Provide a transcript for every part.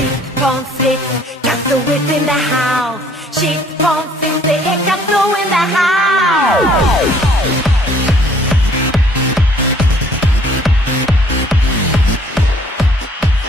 Shit pommes frites, got the whip in the house. Shit pommes frites, det är Kato in the house.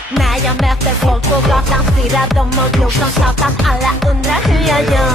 När jag möter folk på gatan stirrar de och glor som satan Alla undrar hur jag gör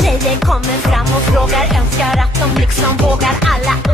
Tjejer kommer fram och frågar Önskar att de liksom vågar Alla